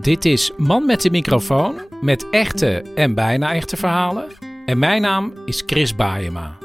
Dit is Man met de microfoon met echte en bijna echte verhalen. En mijn naam is Chris Baayema.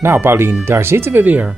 Nou, Paulien, daar zitten we weer.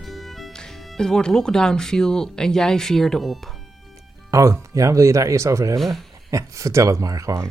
Het woord lockdown viel en jij veerde op. Oh, ja, wil je daar eerst over hebben? Ja, vertel het maar gewoon.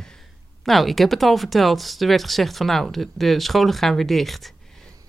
Nou, ik heb het al verteld. Er werd gezegd van nou, de, de scholen gaan weer dicht.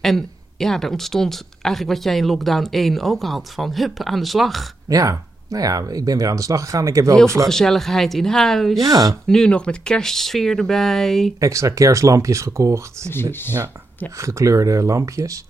En ja, er ontstond eigenlijk wat jij in lockdown 1 ook had. Van hup, aan de slag. Ja, nou ja, ik ben weer aan de slag gegaan. Ik heb wel Heel veel gezelligheid in huis. Ja. Nu nog met kerstsfeer erbij. extra kerstlampjes gekocht. Precies. Met- ja, Ja. gekleurde lampjes.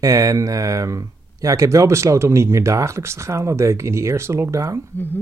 En ehm, ja, ik heb wel besloten om niet meer dagelijks te gaan. Dat deed ik in die eerste lockdown. Mhm.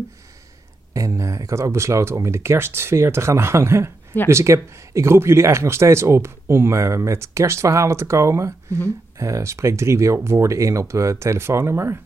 En eh, ik had ook besloten om in de kerstsfeer te gaan hangen. Ja. Dus ik, heb, ik roep jullie eigenlijk nog steeds op om eh, met kerstverhalen te komen. Mhm. Eh, spreek drie woorden in op het telefoonnummer.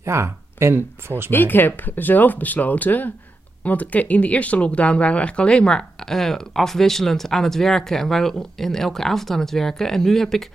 Ja, en volgens mij... Ik heb zelf besloten, want in de eerste lockdown waren we eigenlijk alleen maar eh, afwisselend aan het werken en waren en elke avond aan het werken. En nu heb ik,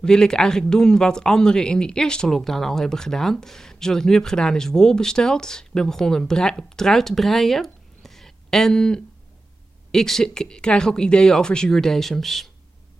wil ik eigenlijk doen wat anderen in die eerste lockdown al hebben gedaan. Dus wat ik nu heb gedaan is wol besteld. Ik ben begonnen een trui te breien. En ik, krijg ook ideeën over zuurdezems.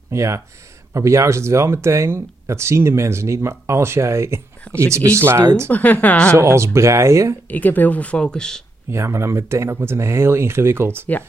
Ja, maar bij jou is het wel meteen, dat zien de mensen niet, maar als jij Als iets besluit, zoals breien, Ik heb heel veel focus. ja, maar dan meteen ook met een heel ingewikkeld Ja.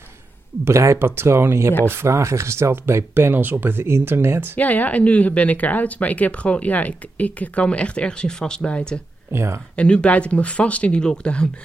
breipatroon. En je hebt Ja. al vragen gesteld bij panels op het internet. Ja, ja, en nu ben ik eruit. Maar ik heb gewoon, ja, ik, ik kan me echt ergens in vastbijten. Ja, En nu bijt ik me vast in die lockdown.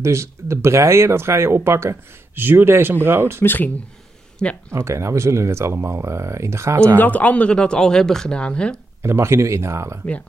Dus de breien, dat ga je oppakken. Zuurdesembrood. Misschien. Oké, nou, we zullen het allemaal eh, in de gaten Omdat houden. anderen dat al hebben gedaan, hè? En dat mag je nu inhalen. Ja.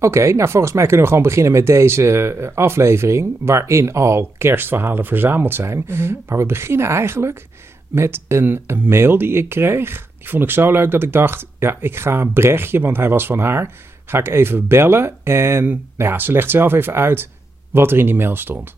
Oké, nou volgens mij kunnen we gewoon beginnen met deze eh, aflevering, waarin al kerstverhalen verzameld zijn. Mhm. Maar we beginnen eigenlijk met een, een mail die ik kreeg. Die vond ik zo leuk dat ik dacht, ja, ik ga Brechtje, want hij was van haar, ga ik even bellen. En nou ja, ze legt zelf even uit wat er in die mail stond.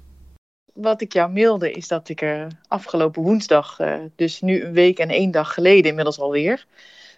Wat ik jou mailde is dat ik afgelopen woensdag, eh, dus nu een week en één dag geleden inmiddels alweer,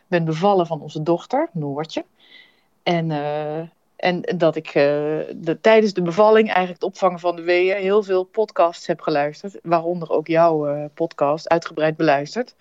ben bevallen van onze dochter, Noortje. En, eh, en dat ik eh, de, tijdens de bevalling, eigenlijk het opvangen van de weeën, heel veel podcasts heb geluisterd. Waaronder ook jouw podcast, uitgebreid beluisterd.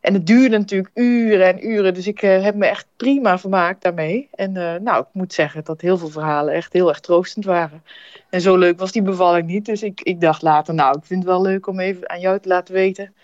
En het duurde natuurlijk uren en uren, dus ik eh, heb me echt prima vermaakt daarmee. En eh, nou, ik moet zeggen dat heel veel verhalen echt heel erg troostend waren. En zo leuk was die bevalling niet. Dus ik, ik dacht later, nou, ik vind het wel leuk om even aan jou te laten weten.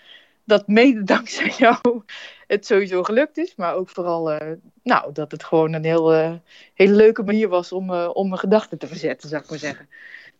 Dat mede dankzij jou het sowieso gelukt is. Maar ook vooral, eh, nou, dat het gewoon een heel, hele leuke manier was om, om mijn gedachten te verzetten, zou ik maar zeggen.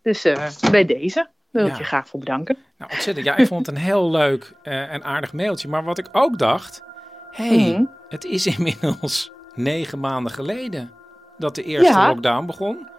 Dus bij deze wil ik Ja. je graag voor bedanken. Nou, ontzettend. Ja, ik vond het een heel leuk eh, en aardig mailtje. Maar wat ik ook dacht, hé, hey, Mhm. het is inmiddels negen maanden geleden dat de eerste Ja. lockdown begon.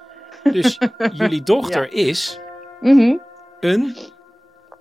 Dus jullie dochter is Mhm. een,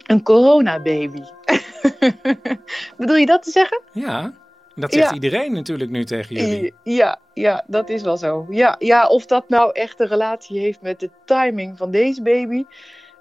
Een coronababy. Bedoel je dat te zeggen? ja, dat zegt Ja. iedereen natuurlijk nu tegen jullie. Ja, ja, dat is wel zo. Ja, ja, of dat nou echt een relatie heeft met de timing van deze baby,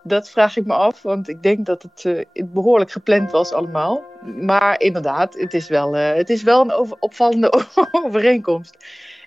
dat vraag ik me af. Want ik denk dat het eh, behoorlijk gepland was allemaal. Maar inderdaad, het is wel, eh, het is wel een over- opvallende overeenkomst.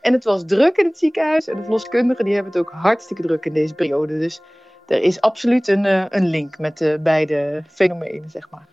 En het was druk in het ziekenhuis. En de verloskundigen die hebben het ook hartstikke druk in deze periode. Dus er is absoluut een, eh, een link met de beide fenomenen, zeg maar.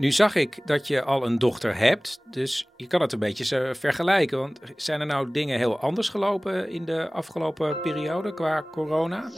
Nu zag ik dat je al een dochter hebt, dus je kan het een beetje vergelijken. Want zijn er nou dingen heel anders gelopen in de afgelopen periode qua corona?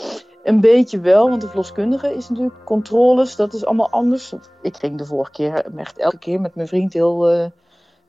Een beetje wel, want de verloskundige is natuurlijk controles, dat is allemaal anders. Ik ging de vorige keer echt elke keer met mijn vriend heel uh,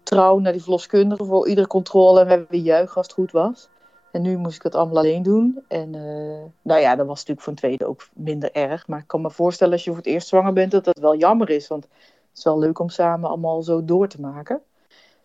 trouw naar die verloskundige voor iedere controle en we hebben juichen als het goed was. En nu moest ik het allemaal alleen doen. En uh, nou ja, dat was natuurlijk voor een tweede ook minder erg. Maar ik kan me voorstellen als je voor het eerst zwanger bent dat dat wel jammer is. Want het is wel leuk om samen allemaal zo door te maken.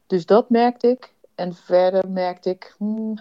Dus dat merkte ik. En verder merkte ik, hmm,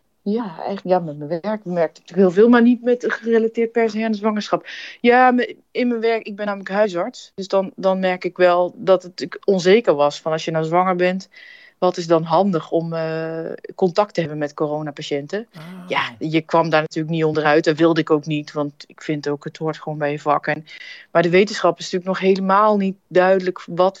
ja, eigenlijk ja, met mijn werk merkte ik heel veel, maar niet met gerelateerd per se aan de zwangerschap. Ja, in mijn werk, ik ben namelijk huisarts. Dus dan, dan merk ik wel dat het onzeker was van als je nou zwanger bent wat is dan handig om uh, contact te hebben met coronapatiënten? Ah. Ja, je kwam daar natuurlijk niet onderuit. Dat wilde ik ook niet, want ik vind ook het hoort gewoon bij je vak. En, maar de wetenschap is natuurlijk nog helemaal niet duidelijk wat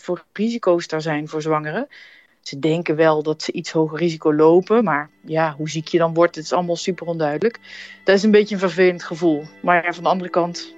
voor risico's daar zijn voor zwangeren. Ze denken wel dat ze iets hoger risico lopen, maar ja, hoe ziek je dan wordt, het is allemaal super onduidelijk. Dat is een beetje een vervelend gevoel. Maar van de andere kant,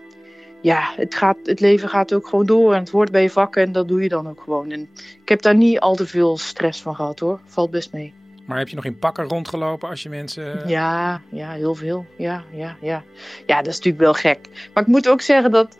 ja, het, gaat, het leven gaat ook gewoon door en het hoort bij je vakken en dat doe je dan ook gewoon. En ik heb daar niet al te veel stress van gehad hoor, valt best mee. Maar heb je nog in pakken rondgelopen als je mensen... Ja, ja, heel veel. Ja, ja, ja. Ja, dat is natuurlijk wel gek. Maar ik moet ook zeggen dat,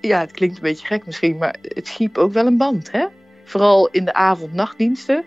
ja, het klinkt een beetje gek misschien, maar het schiep ook wel een band, hè? Vooral in de avond-nachtdiensten.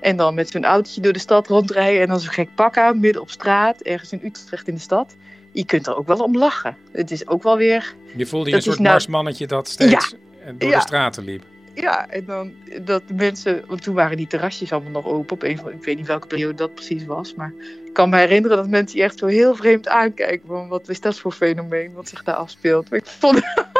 En dan met zo'n autootje door de stad rondrijden en dan zo'n gek pak aan, midden op straat, ergens in Utrecht in de stad je kunt er ook wel om lachen. Het is ook wel weer... Je voelde je een soort nou... marsmannetje dat steeds door de straten liep. Ja, en dan dat de mensen... Want toen waren die terrasjes allemaal nog open. Op een van, ik weet niet welke periode dat precies was. Maar ik kan me herinneren dat mensen die echt zo heel vreemd aankijken. Van wat is dat voor fenomeen wat zich daar afspeelt. Maar ik, vond,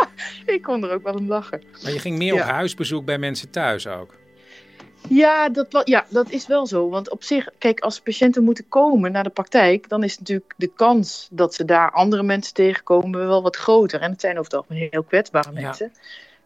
ik kon er ook wel om lachen. Maar je ging meer op huisbezoek bij mensen thuis ook? Ja dat, ja, dat is wel zo. Want op zich, kijk, als patiënten moeten komen naar de praktijk, dan is natuurlijk de kans dat ze daar andere mensen tegenkomen wel wat groter. En het zijn over het algemeen heel kwetsbare mensen.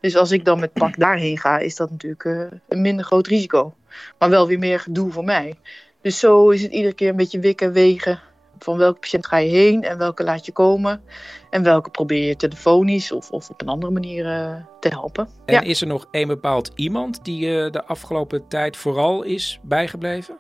Dus als ik dan met pak daarheen ga, is dat natuurlijk uh, een minder groot risico. Maar wel weer meer gedoe voor mij. Dus zo is het iedere keer een beetje wikken, wegen van welke patiënt ga je heen en welke laat je komen. En welke probeer je telefonisch of, of op een andere manier uh, te helpen. En is er nog een bepaald iemand die uh, de afgelopen tijd vooral is bijgebleven?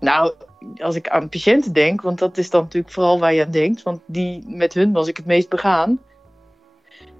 Nou, als ik aan patiënten denk, want dat is dan natuurlijk vooral waar je aan denkt. Want die, met hun was ik het meest begaan.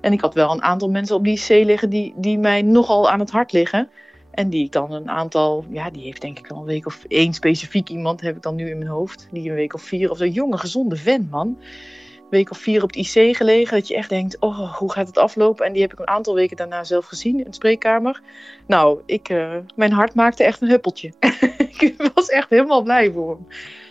En ik had wel een aantal mensen op die C liggen die, die mij nogal aan het hart liggen. En die ik dan een aantal, ja, die heeft denk ik al een week of één specifiek iemand heb ik dan nu in mijn hoofd. Die een week of vier of zo, jonge gezonde vent man. Een week of vier op het IC gelegen, dat je echt denkt, oh, hoe gaat het aflopen? En die heb ik een aantal weken daarna zelf gezien in de spreekkamer. Nou, ik, uh, mijn hart maakte echt een huppeltje. ik was echt helemaal blij voor hem.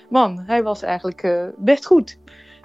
Man, hij was eigenlijk uh, best goed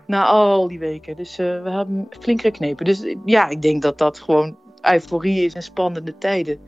na al die weken. Dus uh, we hebben flink geknepen. Dus ja, ik denk dat dat gewoon euforie is en spannende tijden.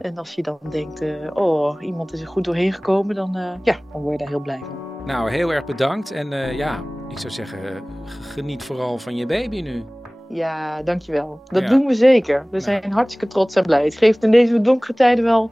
En als je dan denkt, uh, oh, iemand is er goed doorheen gekomen, dan, uh, ja, dan word je daar heel blij van. Nou, heel erg bedankt. En uh, ja, ik zou zeggen, geniet vooral van je baby nu. Ja, dankjewel. Dat ja. doen we zeker. We zijn hartstikke trots en blij. Het geeft in deze donkere tijden wel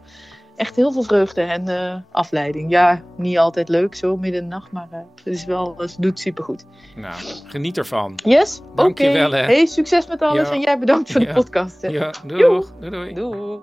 echt heel veel vreugde en afleiding. Ja, niet altijd leuk zo midden in de nacht, maar het, is wel, het doet supergoed. Nou, geniet ervan. Yes, Dank je wel. Hè. Hey, succes met alles ja. en jij bedankt voor de podcast. Hè. Ja, doeg. Doei, doei. doei.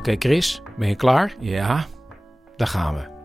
Okay, Chris, ben je klaar? Ja, daar gaan we.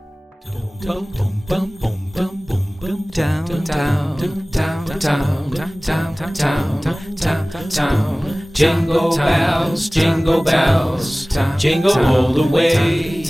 Jingle bells, jingle bells, jingle all the way.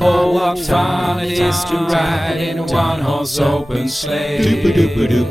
Oh, what fun it is to ride in a one-horse open sleigh.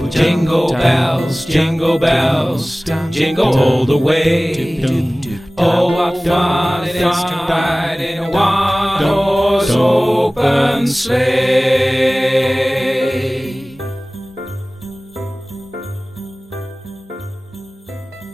Jingle bells, jingle bells, jingle all the way. Oh, what fun it is to ride in a one-horse open sleigh.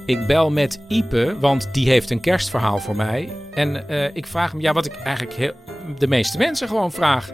Ik bel met Ipe, want die heeft een kerstverhaal voor mij. En uh, ik vraag hem, ja, wat ik eigenlijk heel, de meeste mensen gewoon vraag: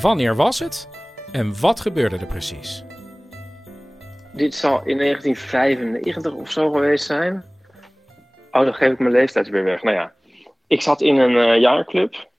wanneer was het en wat gebeurde er precies? Dit zal in 1995 of zo geweest zijn. Oh, dan geef ik mijn leeftijd weer weg. Nou ja, ik zat in een uh, jaarclub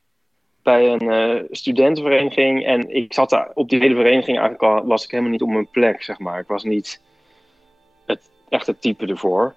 bij een uh, studentenvereniging. En ik zat daar op die hele vereniging eigenlijk al, was ik helemaal niet op mijn plek, zeg maar. Ik was niet het echte type ervoor.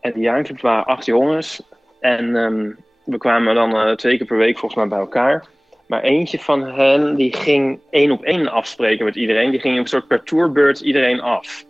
En die jaarclub waren acht jongens. En ehm, we kwamen dan eh, twee keer per week volgens mij bij elkaar. Maar eentje van hen die ging één op één afspreken met iedereen. Die ging een soort per tourbeurt iedereen af.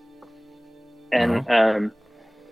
En Mhm. ehm,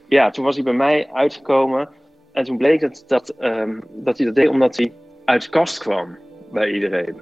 ja, toen was hij bij mij uitgekomen. En toen bleek het dat, ehm, dat hij dat deed omdat hij uit de kast kwam bij iedereen.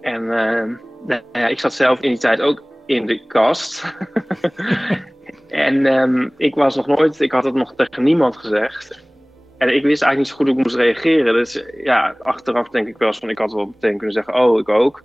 En ehm, nou ja, ik zat zelf in die tijd ook in de kast. en ehm, ik was nog nooit, ik had het nog tegen niemand gezegd. En ik wist eigenlijk niet zo goed hoe ik moest reageren. Dus ja, achteraf denk ik wel eens van, ik had wel meteen kunnen zeggen, oh, ik ook.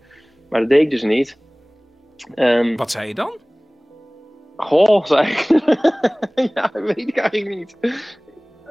Maar dat deed ik dus niet. Wat zei je dan? Goh, zei ik. ja, dat weet ik eigenlijk niet.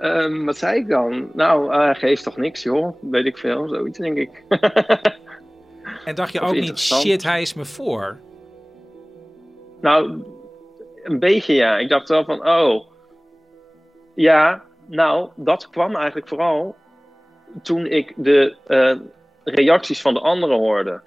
Ehm, wat zei ik dan? Nou, eh geeft toch niks, joh. Weet ik veel, zoiets denk ik. En dacht je Of ook niet, shit, hij is me voor? nou, een beetje ja. Ik dacht wel van, oh. Ja, nou, dat kwam eigenlijk vooral toen ik de eh, reacties van de anderen hoorde.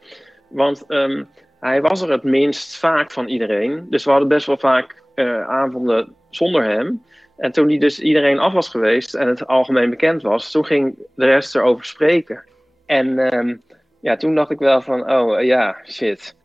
Want ehm, hij was er het minst vaak van iedereen. Dus we hadden best wel vaak eh, avonden zonder hem. En toen hij dus iedereen af was geweest en het algemeen bekend was, toen ging de rest erover spreken. En ehm, ja, toen dacht ik wel van, oh eh, ja, shit.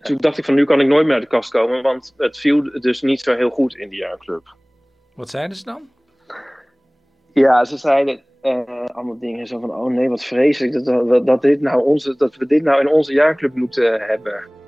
Toen dacht ik van, nu kan ik nooit meer uit de kast komen, want het viel dus niet zo heel goed in die jaarclub. Wat zeiden ze dan? Ja, ze zeiden eh, allemaal dingen zo van, oh nee, wat vreselijk dat, dat, dat, dit nou onze, dat we dit nou in onze jaarclub moeten hebben.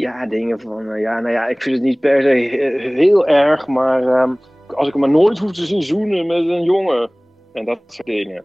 Ja, dingen van, eh, ja, nou ja, ik vind het niet per se he- heel erg, maar ehm, als ik hem maar nooit hoef te zien zoenen met een jongen. En dat soort dingen.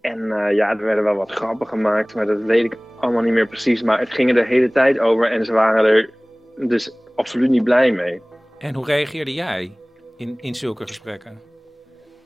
En eh, ja, er werden wel wat grappen gemaakt, maar dat weet ik allemaal niet meer precies. Maar het ging er de hele tijd over en ze waren er dus absoluut niet blij mee. En hoe reageerde jij in, in zulke gesprekken?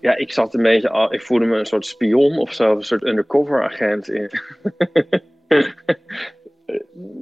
Ja, ik zat een beetje al, ik voelde me een soort spion of zo, een soort undercover agent in.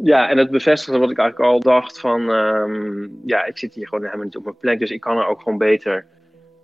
ja, en het bevestigde wat ik eigenlijk al dacht van, ehm, ja, ik zit hier gewoon helemaal niet op mijn plek, dus ik kan er ook gewoon beter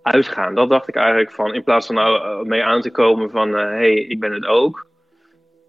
uitgaan. Dat dacht ik eigenlijk van, in plaats van nou eh, mee aan te komen van, hé, hey, ik ben het ook,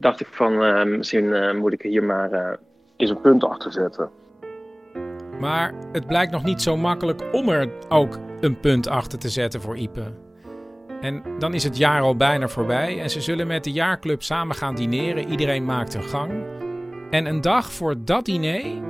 dacht ik van, eh, misschien eh, moet ik hier maar eh, eens een punt achter zetten. Maar het blijkt nog niet zo makkelijk om er ook een punt achter te zetten voor Ipe. En dan is het jaar al bijna voorbij en ze zullen met de jaarclub samen gaan dineren. Iedereen maakt een gang. En een dag voor dat diner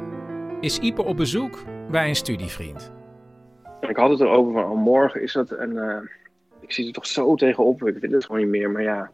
is Ipe op bezoek bij een studievriend. En ik had het erover van, oh, morgen is dat en eh, ik zie er toch zo tegenop, ik wil het gewoon niet meer. Maar ja,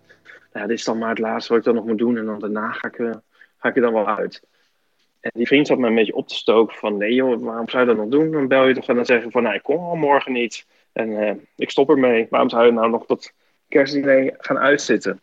nou, dit is dan maar het laatste wat ik dan nog moet doen en dan daarna ga ik, eh, ga ik er dan wel uit. En die vriend zat me een beetje op te stoken van, nee joh, waarom zou je dat nog doen? Dan bel je toch en dan zeg je van, nou, ik kom al morgen niet. En eh, ik stop ermee. Waarom zou je nou nog dat kerstdiner gaan uitzitten?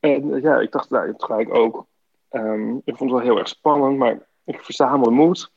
En ja, ik dacht, nou, ik ook. Ehm, ik vond het wel heel erg spannend, maar ik verzamelde moed.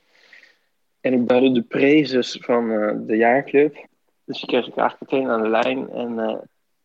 En ik belde de prezes van eh, de jaarclub. Dus die kreeg ik eigenlijk meteen aan de lijn. En eh,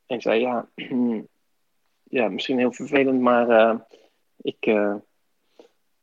ik zei, ja, ja, misschien heel vervelend, maar eh, ik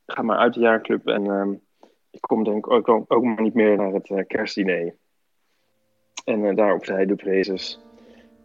ga maar uit de jaarclub. En ehm, ik kom denk ik ook, ook maar niet meer naar het kerstdiner. En daarop zei de prezes,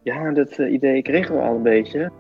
ja, dat idee kregen we al een beetje.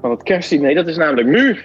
Maar het kerstdiner, dat is namelijk nu.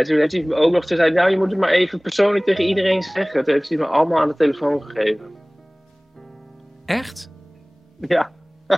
En toen heeft hij me ook nog gezegd, nou je moet het maar even persoonlijk tegen iedereen zeggen. Toen heeft hij me allemaal aan de telefoon gegeven. Echt? Ja.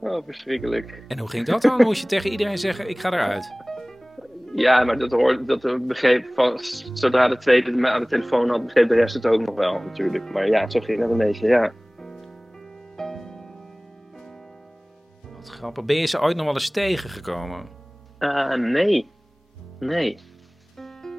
oh, verschrikkelijk. En hoe ging dat dan? Moest je tegen iedereen zeggen, ik ga eruit? Ja, maar dat, hoorde, dat begreep van, zodra de tweede me aan de telefoon had, begreep de rest het ook nog wel natuurlijk. Maar ja, zo ging dat een beetje, ja. Wat grappig. Ben je ze ooit nog wel eens tegengekomen? Eh, nee. Nee.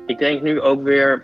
Ik denk nu ook weer.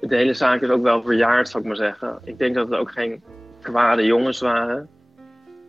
De hele zaak is ook wel verjaard, zou ik maar zeggen. Ik denk dat het ook geen kwade jongens waren.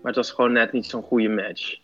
Maar het was gewoon net niet zo'n goede match.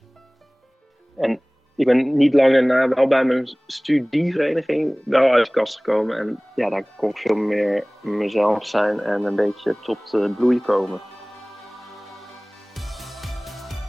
En ik ben niet lang daarna wel bij mijn studievereniging wel uit de kast gekomen. En ja, daar kon ik veel meer mezelf zijn en een beetje tot bloei komen.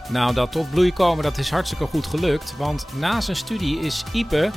Nou, dat tot bloei komen, dat is hartstikke goed gelukt. Want na zijn studie is Ipe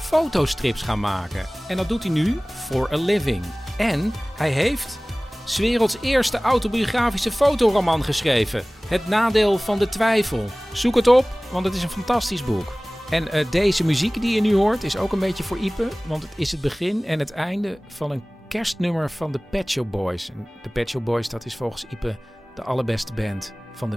fotostrips gaan maken. En dat doet hij nu for a living. En hij heeft 's werelds eerste autobiografische fotoroman geschreven. Het nadeel van de twijfel. Zoek het op, want het is een fantastisch boek. En uh, deze muziek die je nu hoort is ook een beetje voor Ipe, want het is het begin en het einde van een kerstnummer van de Pet Shop Boys. En de Pet Shop Boys, dat is volgens Ipe de allerbeste band van de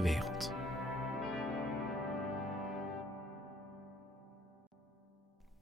wereld.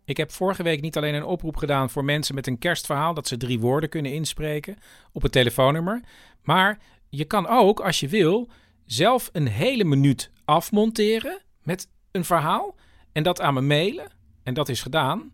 Ik heb vorige week niet alleen een oproep gedaan voor mensen met een kerstverhaal dat ze drie woorden kunnen inspreken op het telefoonnummer, maar je kan ook, als je wil, zelf een hele minuut afmonteren met een verhaal en dat aan me mailen. En dat is gedaan.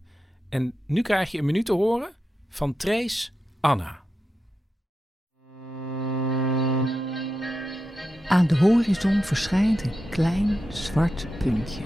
En nu krijg je een minuut te horen van Trace Anna. Aan de horizon verschijnt een klein zwart puntje.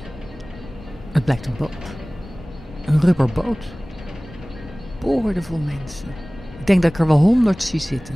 Het blijkt een boot. Een rubberboot. Boordevol mensen. Ik denk dat ik er wel honderd zie zitten.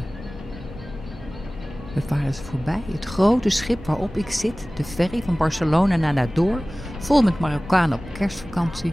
We varen ze voorbij. Het grote schip waarop ik zit, de ferry van Barcelona naar Nador, vol met Marokkanen op kerstvakantie,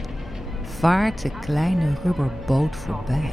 vaart de kleine rubberboot voorbij.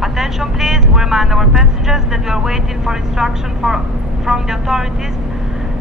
Attention please, we remind our passengers that we are waiting for instruction from the authorities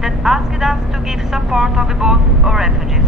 that asked us to give support of the boat or refugees.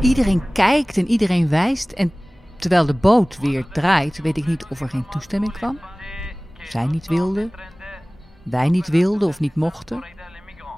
Iedereen kijkt en iedereen wijst en terwijl de boot weer draait, weet ik niet of er geen toestemming kwam. Zij niet wilden, wij niet wilden of niet mochten.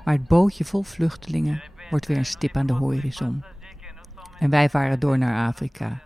Maar het bootje vol vluchtelingen wordt weer een stip aan de horizon. En wij varen door naar Afrika,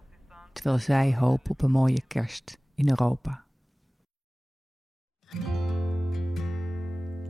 terwijl zij hopen op een mooie kerst in Europa.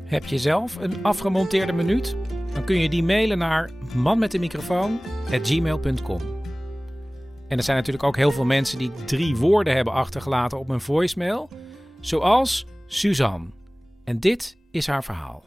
Heb je zelf een afgemonteerde minuut? Dan kun je die mailen naar manmetdemicrofoon.gmail.com En er zijn natuurlijk ook heel veel mensen die drie woorden hebben achtergelaten op mijn voicemail. Zoals Suzanne. En dit is haar verhaal.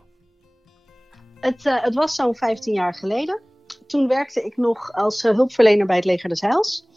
Het, uh, het was zo'n 15 jaar geleden. Toen werkte ik nog als uh, hulpverlener bij het Leger des Heils.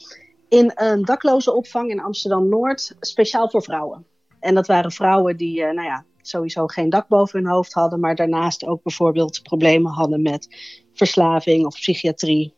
In een dakloze opvang in Amsterdam-Noord, speciaal voor vrouwen. En dat waren vrouwen die, uh, nou ja, sowieso geen dak boven hun hoofd hadden, maar daarnaast ook bijvoorbeeld problemen hadden met verslaving of psychiatrie.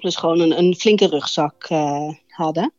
Dus gewoon een, een flinke rugzak hadden.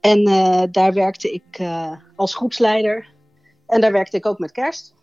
En uh, daar werkte ik uh, als groepsleider. En daar werkte ik ook met kerst.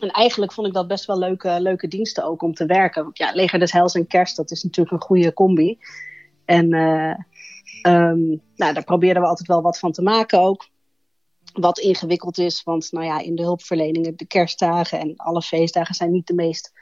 En eigenlijk vond ik dat best wel leuke, leuke diensten ook om te werken. Want ja, Leger des Heils en kerst, dat is natuurlijk een goede combi. En um, nou, daar probeerden we altijd wel wat van te maken ook. Wat ingewikkeld is, want nou ja, in de hulpverleningen, de kerstdagen en alle feestdagen zijn niet de meest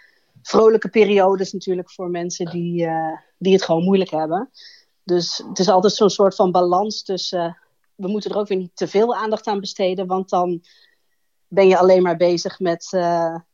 vrolijke periodes natuurlijk voor mensen die, die het gewoon moeilijk hebben. Dus het is altijd zo'n soort van balans tussen. We moeten er ook weer niet te veel aandacht aan besteden, want dan ben je alleen maar bezig met uh,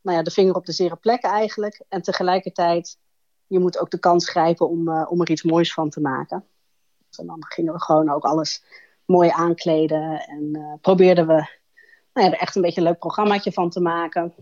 nou ja, de vinger op de zere plek eigenlijk. En tegelijkertijd, je moet ook de kans grijpen om, uh, om er iets moois van te maken. En dan gingen we gewoon ook alles mooi aankleden en probeerden we nou echt een beetje een leuk programmaatje van te maken.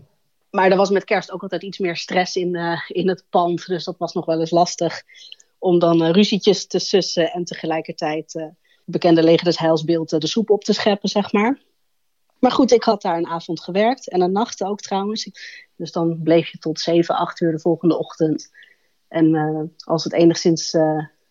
Maar er was met kerst ook altijd iets meer stress in, in het pand, dus dat was nog wel eens lastig om dan uh, ruzietjes te sussen en tegelijkertijd bekende leger des heilsbeeld de soep op te scheppen, zeg maar. Maar goed, ik had daar een avond gewerkt en een nacht ook trouwens. Dus dan bleef je tot 7, 8 uur de volgende ochtend. En als het enigszins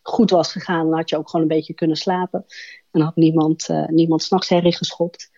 goed was gegaan, dan had je ook gewoon een beetje kunnen slapen. En had niemand, niemand s'nachts herrie geschopt.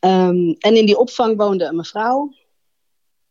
Um, en in die opvang woonde een mevrouw,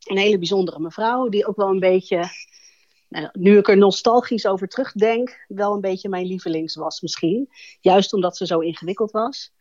een hele bijzondere mevrouw, die ook wel een beetje nou, nu ik er nostalgisch over terugdenk, wel een beetje mijn lievelings was misschien. Juist omdat ze zo ingewikkeld was.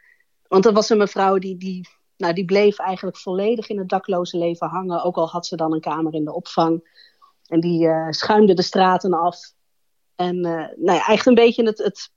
Want er was een mevrouw die, die, nou, die bleef eigenlijk volledig in het dakloze leven hangen. Ook al had ze dan een kamer in de opvang. En die uh, schuimde de straten af. En uh, nou ja, echt een beetje het, het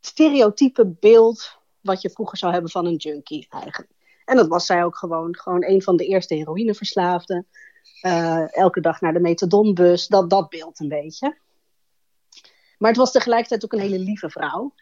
stereotype beeld wat je vroeger zou hebben van een junkie eigenlijk. En dat was zij ook gewoon. Gewoon een van de eerste heroïneverslaafden. Uh, elke dag naar de methadonbus, dat, dat beeld een beetje. Maar het was tegelijkertijd ook een hele lieve vrouw.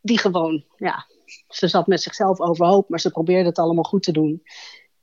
Die gewoon, ja, ze zat met zichzelf overhoop, maar ze probeerde het allemaal goed te doen.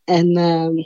En uh,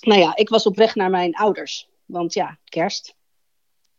nou ja, ik was op weg naar mijn ouders. Want ja, kerst.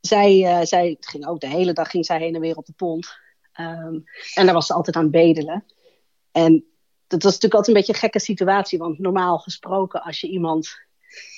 Zij, uh, zij ging ook de hele dag ging zij heen en weer op de pont. Um, en daar was ze altijd aan bedelen. En dat was natuurlijk altijd een beetje een gekke situatie. Want normaal gesproken, als je iemand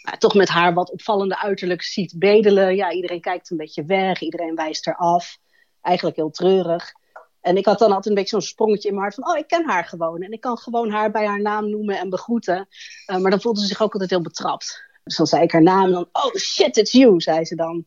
nou, toch met haar wat opvallende uiterlijk ziet bedelen. Ja, iedereen kijkt een beetje weg, iedereen wijst er af. Eigenlijk heel treurig. En ik had dan altijd een beetje zo'n sprongetje in mijn hart van, oh, ik ken haar gewoon. En ik kan gewoon haar bij haar naam noemen en begroeten. Uh, maar dan voelde ze zich ook altijd heel betrapt. Dus dan zei ik haar naam en dan, oh shit, it's you, zei ze dan.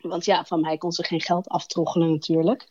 Want ja, van mij kon ze geen geld aftroggelen natuurlijk.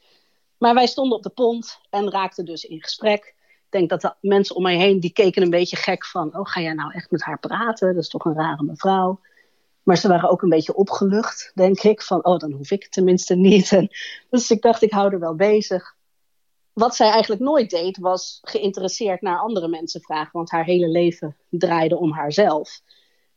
Maar wij stonden op de pont en raakten dus in gesprek. Ik denk dat de mensen om mij heen, die keken een beetje gek van... oh, ga jij nou echt met haar praten? Dat is toch een rare mevrouw. Maar ze waren ook een beetje opgelucht, denk ik. Van, oh, dan hoef ik het tenminste niet. Dus ik dacht, ik hou er wel bezig. Wat zij eigenlijk nooit deed, was geïnteresseerd naar andere mensen vragen. Want haar hele leven draaide om haarzelf.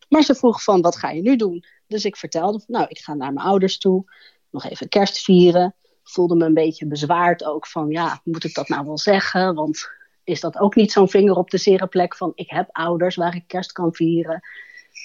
Maar ze vroeg van, wat ga je nu doen? Dus ik vertelde, nou, ik ga naar mijn ouders toe. Nog even kerst vieren. Voelde me een beetje bezwaard ook van, ja, moet ik dat nou wel zeggen? Want is dat ook niet zo'n vinger op de zere plek van, ik heb ouders waar ik kerst kan vieren.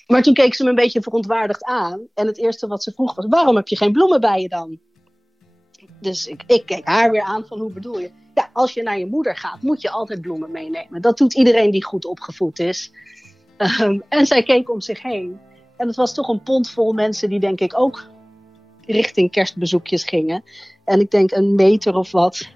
Maar toen keek ze me een beetje verontwaardigd aan. En het eerste wat ze vroeg was, waarom heb je geen bloemen bij je dan? Dus ik, ik keek haar weer aan van, hoe bedoel je? Ja, als je naar je moeder gaat, moet je altijd bloemen meenemen. Dat doet iedereen die goed opgevoed is. Um, en zij keek om zich heen. En het was toch een pond vol mensen die denk ik ook richting kerstbezoekjes gingen. En ik denk een meter of wat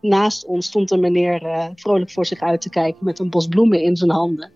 naast ons stond een meneer uh, vrolijk voor zich uit te kijken met een bos bloemen in zijn handen.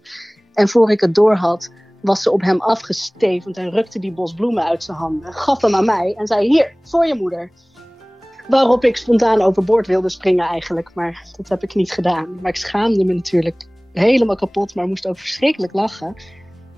En voor ik het door had, was ze op hem afgestevend en rukte die bos bloemen uit zijn handen, gaf hem aan mij en zei: Hier, voor je moeder. Waarop ik spontaan overboord wilde springen eigenlijk, maar dat heb ik niet gedaan. Maar ik schaamde me natuurlijk helemaal kapot, maar moest ook verschrikkelijk lachen.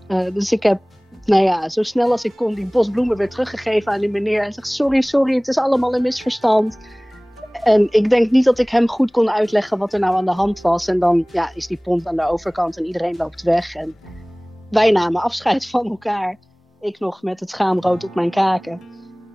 Uh, dus ik heb, nou ja, zo snel als ik kon die bos bloemen weer teruggegeven aan die meneer. En zegt, sorry, sorry, het is allemaal een misverstand. En ik denk niet dat ik hem goed kon uitleggen wat er nou aan de hand was. En dan ja, is die pont aan de overkant en iedereen loopt weg. En wij namen afscheid van elkaar. Ik nog met het schaamrood op mijn kaken.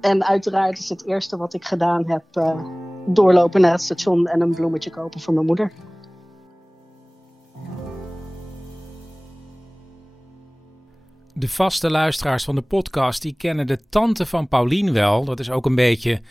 En uiteraard is het eerste wat ik gedaan heb uh, doorlopen naar het station en een bloemetje kopen voor mijn moeder. De vaste luisteraars van de podcast die kennen de tante van Paulien wel. Dat is ook een beetje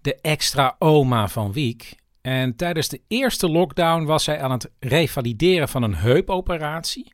de extra oma van Wiek. En tijdens de eerste lockdown was zij aan het revalideren van een heupoperatie.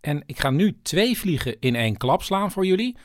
En ik ga nu twee vliegen in één klap slaan voor jullie.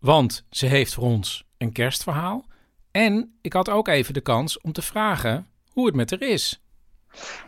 Want ze heeft voor ons een kerstverhaal. En ik had ook even de kans om te vragen hoe het met haar is.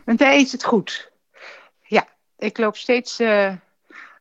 Met mij is het goed. Ja, ik loop steeds uh,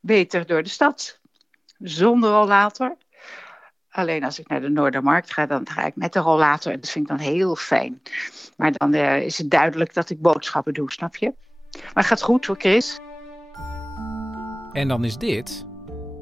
beter door de stad. Zonder rollator. Alleen als ik naar de Noordermarkt ga, dan ga ik met de rollator. En dat vind ik dan heel fijn. Maar dan uh, is het duidelijk dat ik boodschappen doe, snap je? Maar het gaat goed voor Chris. En dan is dit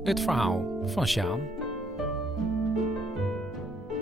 het verhaal van Sjaan.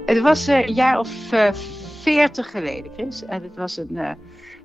Het was een jaar of uh, veertig geleden, Chris. En het was een uh,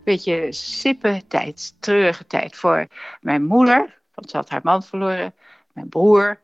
beetje sippe tijd, treurige tijd voor mijn moeder. Want ze had haar man verloren. Mijn broer,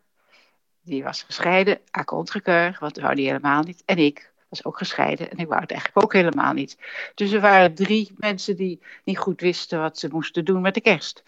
die was gescheiden, contre want dat wou die helemaal niet. En ik was ook gescheiden en ik wou het eigenlijk ook helemaal niet. Dus er waren drie mensen die niet goed wisten wat ze moesten doen met de kerst.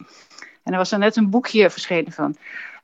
En er was er net een boekje verschenen van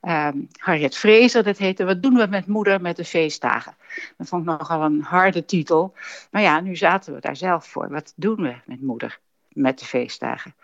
um, Harriet Fraser. Dat heette Wat doen we met moeder met de feestdagen? Dat vond ik nogal een harde titel. Maar ja, nu zaten we daar zelf voor. Wat doen we met moeder met de feestdagen?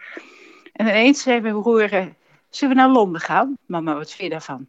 En ineens zei mijn broer, zullen we naar Londen gaan? Mama, wat vind je daarvan?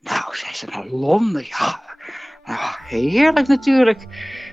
Nou, zei ze, naar Londen? Ja, nou, heerlijk natuurlijk.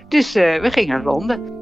Dus uh, we gingen naar Londen.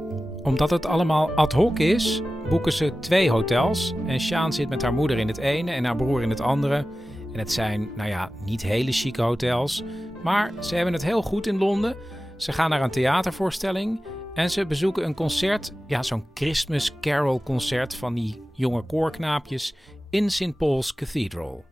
Omdat het allemaal ad hoc is, boeken ze twee hotels. En Sjaan zit met haar moeder in het ene en haar broer in het andere. En het zijn, nou ja, niet hele chique hotels. Maar ze hebben het heel goed in Londen. Ze gaan naar een theatervoorstelling. En ze bezoeken een concert, ja, zo'n Christmas Carol concert van die jonge koorknaapjes in St. Paul's Cathedral.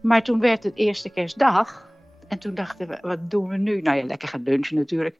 Maar toen werd het eerste kerstdag. En toen dachten we, wat doen we nu? Nou ja, lekker gaan lunchen natuurlijk.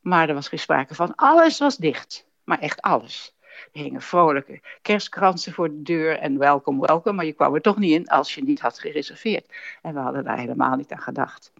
Maar er was geen sprake van. Alles was dicht. Maar echt alles. Er hingen vrolijke kerstkransen voor de deur en welkom, welkom. Maar je kwam er toch niet in als je niet had gereserveerd. En we hadden daar helemaal niet aan gedacht.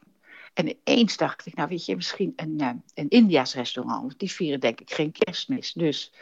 En ineens dacht ik, nou weet je, misschien een, uh, een India's restaurant. Die vieren denk ik geen kerstmis. Dus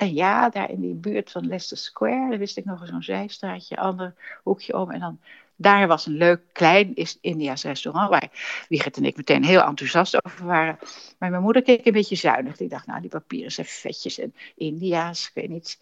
en ja, daar in die buurt van Leicester Square, daar wist ik nog zo'n zijstraatje, ander hoekje om. En dan, daar was een leuk klein India's restaurant, waar Wigert en ik meteen heel enthousiast over waren. Maar mijn moeder keek een beetje zuinig. Die dacht, nou, die papieren zijn vetjes en India's, ik weet niet.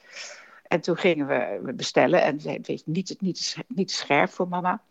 En toen gingen we bestellen en zei, weet je, niet, niet, niet scherp voor mama.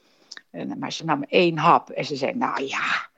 En, maar ze nam één hap en ze zei, nou ja,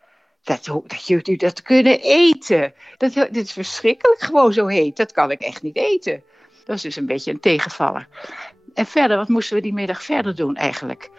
dat, dat jullie dat kunnen eten. Dat, is verschrikkelijk gewoon zo heet. Dat kan ik echt niet eten. Dat is dus een beetje een tegenvaller. En verder, wat moesten we die middag verder doen eigenlijk?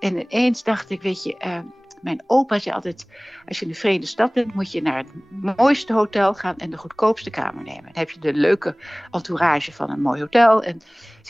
En ineens dacht ik, weet je, uh, mijn opa zei altijd... als je in de Verenigde Stad bent, moet je naar het mooiste hotel gaan... en de goedkoopste kamer nemen. Dan heb je de leuke entourage van een mooi hotel. En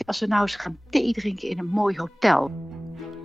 als we nou eens gaan thee drinken in een mooi hotel...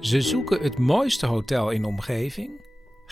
Ze zoeken het mooiste hotel in de omgeving...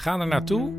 Gaan er naartoe,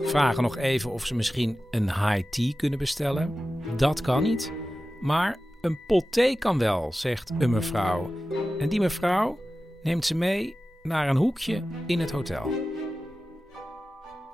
vragen nog even of ze misschien een high tea kunnen bestellen. Dat kan niet, maar een pot thee kan wel, zegt een mevrouw. En die mevrouw neemt ze mee naar een hoekje in het hotel.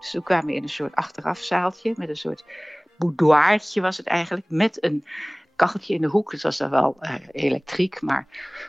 Dus toen kwamen we in een soort achterafzaaltje met een soort boudoirtje was het eigenlijk. Met een kacheltje in de hoek. Het was dan wel uh, elektriek, maar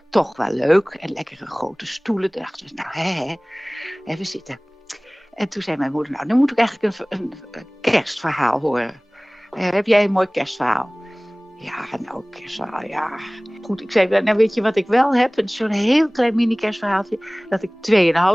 toch wel leuk. En lekkere grote stoelen. Toen dachten we, nou hè, hè, we zitten. En toen zei mijn moeder, nou, dan moet ik eigenlijk een, een, kerstverhaal horen. Uh, heb jij een mooi kerstverhaal? Ja, nou, kerstverhaal, ja. Goed, ik zei, nou weet je wat ik wel heb? Zo'n heel klein mini kerstverhaaltje. Dat ik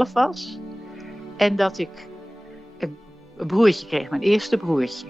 2,5 was. En dat ik een, broertje kreeg, mijn eerste broertje.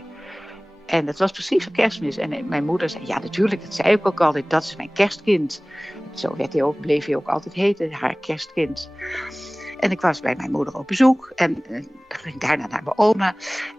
En dat was precies voor kerstmis. En mijn moeder zei, ja natuurlijk, dat zei ik ook altijd, dat is mijn kerstkind. Zo werd hij ook, bleef hij ook altijd heten, haar kerstkind. En ik was bij mijn moeder op bezoek en uh, ging daarna naar mijn oma.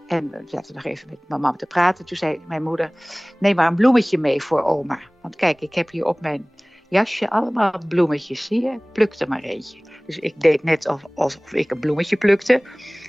En we zaten nog even met mijn mama te praten. Toen zei mijn moeder, neem maar een bloemetje mee voor oma. Want kijk, ik heb hier op mijn jasje allemaal bloemetjes, zie je? Pluk er maar eentje. Dus ik deed net alsof, ik een bloemetje plukte.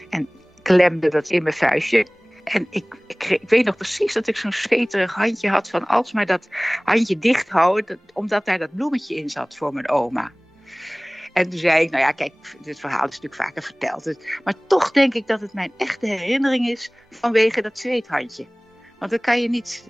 En klemde dat in mijn vuistje. En ik, ik, weet nog precies dat ik zo'n zweterig handje had van alsmaar dat handje dicht houden, omdat daar dat bloemetje in zat voor mijn oma. En toen zei ik, nou ja, kijk, dit verhaal is natuurlijk vaker verteld. Maar toch denk ik dat het mijn echte herinnering is vanwege dat zweethandje. Want dat kan je niet,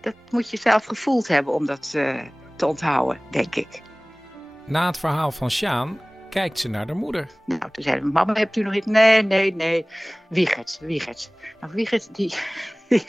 dat moet je zelf gevoeld hebben om dat uh, te onthouden, denk ik. Na het verhaal van Sjaan kijkt ze naar de moeder. Nou, toen zei mama, hebt u nog iets? Nee, nee, nee. Wiegert, Wiegert. Nou, Wiegert, die, die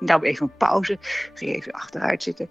nam even een pauze, ging even achteruit zitten,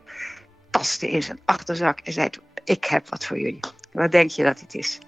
tastte in zijn achterzak en zei, ik heb wat voor jullie. Wat denk je dat het is?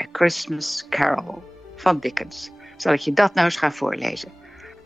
A Christmas Carol van Dickens. Zal ik je dat nou eens gaan voorlezen?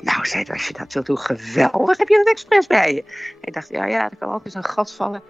Nou, zei als je dat wilt doen, geweldig. Heb je dat expres bij je? Ik dacht, ja, ja, er kan altijd een gat vallen.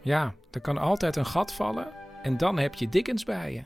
Ja, er kan altijd een gat vallen. En dan heb je Dickens bij je.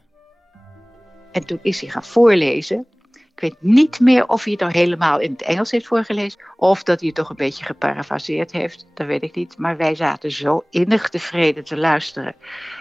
En toen is hij gaan voorlezen. Ik weet niet meer of hij het nou helemaal in het Engels heeft voorgelezen. Of dat hij het toch een beetje geparafraseerd heeft. Dat weet ik niet. Maar wij zaten zo innig tevreden te luisteren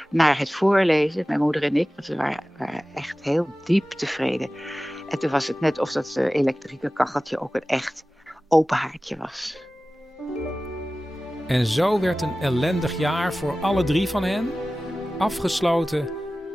naar het voorlezen. Mijn moeder en ik. Want we waren, echt heel diep tevreden. En toen was het net of dat uh, elektrische kacheltje ook een echt open haartje was. En zo werd een ellendig jaar voor alle drie van hen afgesloten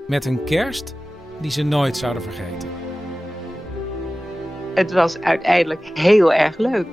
met een kerst die ze nooit zouden vergeten. Het was uiteindelijk heel erg leuk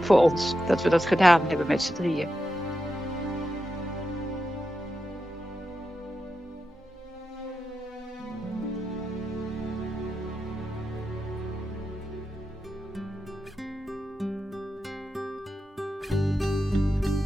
voor ons dat we dat gedaan hebben met z'n drieën.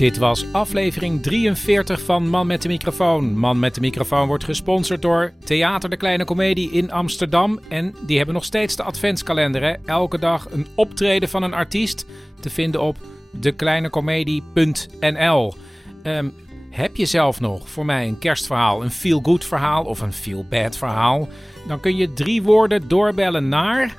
Dit was aflevering 43 van Man met de Microfoon. Man met de Microfoon wordt gesponsord door Theater de Kleine Comedie in Amsterdam. En die hebben nog steeds de adventskalender. Hè? Elke dag een optreden van een artiest te vinden op dekleinecomedie.nl. Um, ehm, heb je zelf nog voor mij een kerstverhaal, een feel-good verhaal of een feel-bad verhaal? Dan kun je drie woorden doorbellen naar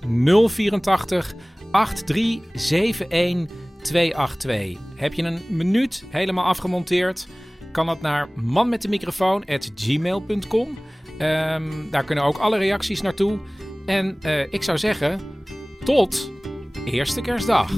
084 8371 282. Heb je een minuut helemaal afgemonteerd? Kan dat naar manmetdemicrofoon.gmail.com. Um, ehm, daar kunnen ook alle reacties naartoe. En uh, ik zou zeggen, tot eerste kerstdag.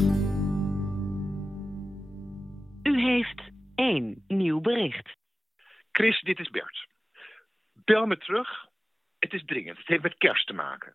U heeft één nieuw bericht. Chris, dit is Bert. Bel me terug. Het is dringend. Het heeft met kerst te maken.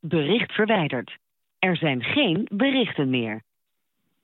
Bericht verwijderd. Er zijn geen berichten meer.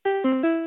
Thank you.